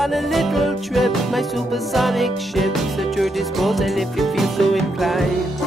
on a little trip, my supersonic ship's at your disposal if you feel so inclined.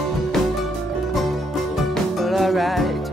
Well, alright.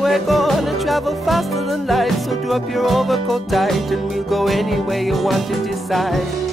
We're gonna travel faster than light, so drop your overcoat tight, and we'll go anywhere you want to decide.